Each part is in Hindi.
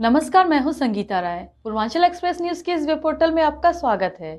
नमस्कार, मैं हूँ संगीता राय। पूर्वांचल एक्सप्रेस न्यूज़ के इस वेब पोर्टल में आपका स्वागत है।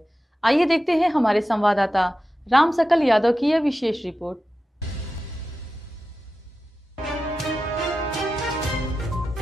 आइए देखते हैं हमारे संवाददाता, राम सकल यादव की यह विशेष रिपोर्ट।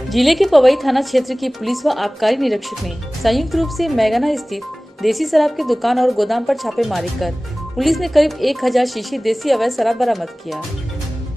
ज़िले के पवई थाना क्षेत्र की पुलिस व आबकारी निरीक्षक ने संयुक्त रूप से मैगना स्थित देसी शराब की दुकान और गोदाम पर छापेमारी कर पुलिस ने करीब एक हज़ार शीशी देसी अवैध शराब बरामद किया।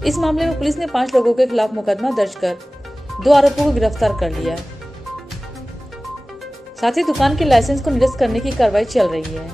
इस मामले में पुलिस ने पाँच लोगों के खिलाफ मुकदमा दर्ज कर दो आरोपियों को गिरफ़्तार कर लिया साथ ही दुकान के लाइसेंस को निरस्त करने की कार्रवाई चल रही है।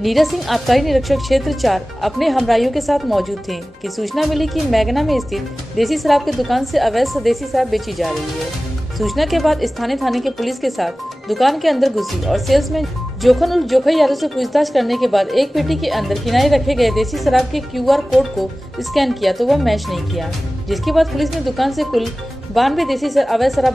नीरज सिंह आबकारी निरीक्षक क्षेत्र चार अपने हमराइयों के साथ मौजूद थे कि सूचना मिली कि मैगना में स्थित देसी शराब की दुकान से अवैध देसी शराब बेची जा रही है। सूचना के बाद स्थानीय थाने के पुलिस के साथ दुकान के अंदर घुसी और सेल्समैन जोखन उर्फ़ जोखई यादव से पूछताछ करने के बाद एक पेटी के अंदर किनारे रखे गए देसी शराब के क्यूआर कोड को स्कैन किया तो वह मैच नहीं किया। जिसके बाद पुलिस ने दुकान से कुल बानवे देसी अवैध शराब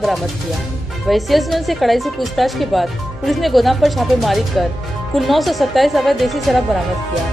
बरामद किया। वही सेल्समैन से कड़ाई से पूछताछ के बाद पुलिस ने गोदाम पर छापेमारी कर कुल नौ सौ सत्ताईस अवैध देसी शराब बरामद किया।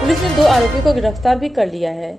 पुलिस ने दो आरोपियों को गिरफ़्तार भी कर लिया है।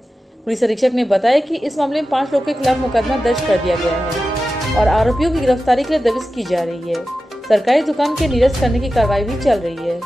पुलिस अधीक्षक ने बताया कि इस मामले में पाँच लोगों के खिलाफ मुकदमा दर्ज कर दिया गया है और आरोपियों की गिरफ्तारी के लिए दबिश की जा रही है। सरकारी दुकान के निरस्त करने की कार्रवाई भी चल रही है।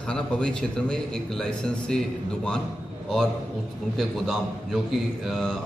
थाना पवई क्षेत्र में एक लाइसेंस दुकान और उनके गोदाम जो कि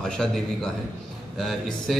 आशा देवी का है। इससे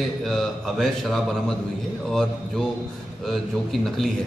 अवैध शराब बरामद हुई है और जो जो कि नकली है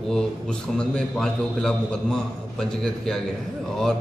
वो उस संबंध में पाँच लोगों के खिलाफ मुकदमा पंजीकृत किया गया है और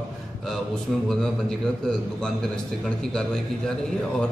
उसमें मुकदमा पंजीकृत दुकान के निश्चितकरण की कार्रवाई की जा रही है और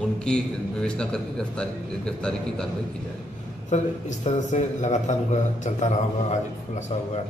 उनकी विवेचना करके गिरफ्तारी गिरफ्तारी की कार्रवाई की जा रही है। सर इस तरह से लगातार उनका चलता रहा होगा आज खुलासा हुआ?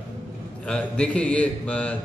देखिए ये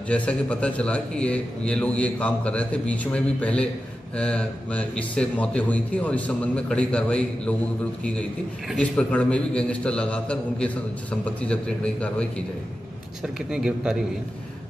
जैसा कि पता चला कि ये ये लोग ये काम कर रहे थे बीच में भी पहले इससे मौतें हुई थी और इस संबंध में कड़ी कार्रवाई लोगों के विरुद्ध की गई थी। इस प्रकरण में भी गैंगस्टर लगाकर उनके संपत्ति जब्त करने की कार्रवाई की जाएगी। सर कितनी गिरफ्तारी हुई? है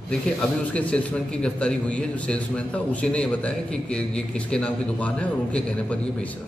देखिए अभी उसके सेल्समैन की गिरफ्तारी हुई है जो सेल्समैन था उसी ने ये बताया कि ये किसके नाम की दुकान है और उनके कहने पर ये बेच रहा